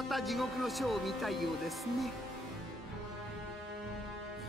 また地獄のショーを見たいようですね。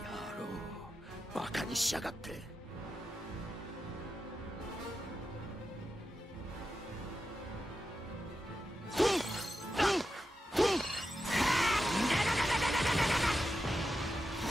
野郎バカにしやがって。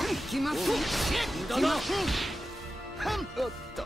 行きます。おっと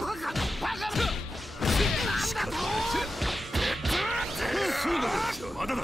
バカなバカななん。だとまだだ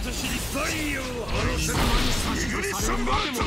私にサイを貼らせるイグリッションバルト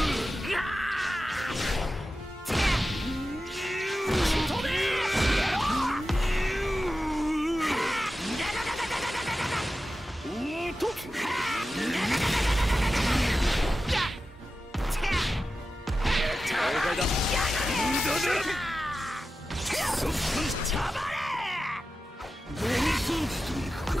こい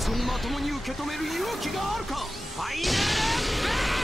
つをまともに受け止める勇気があるか。ファイナル私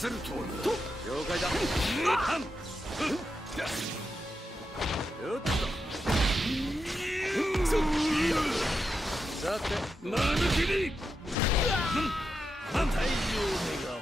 せるとはな了解だ。さて。間抜けに反対用ネガを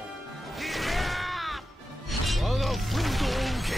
我が奮闘を受け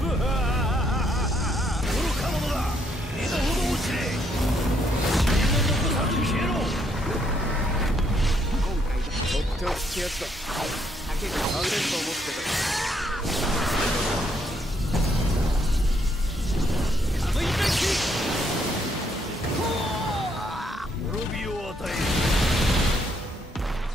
愚か者だ二度ほど落ちれ死にも残さず消えろ今回だとって。おきやつだ酒があげると思ってた数いべき滅びを与える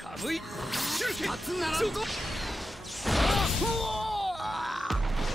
かぶい初ならんとほ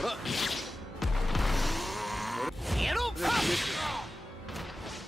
らやろう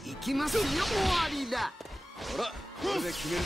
行きますよ終わりだほらこれで決めるや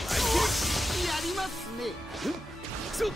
りますね。そ。うも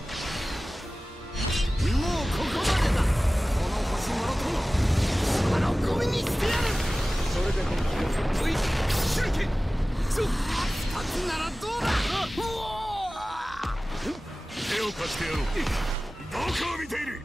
うここまでだ。この星もろともあのゴミにしてやる。それで本気をおいシュルケそ。う二つならどうだ。うおー手を貸してやろう。どこを見ている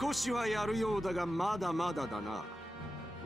少しはやるようだがまだまだだな。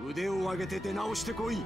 腕を上げて出直してこい。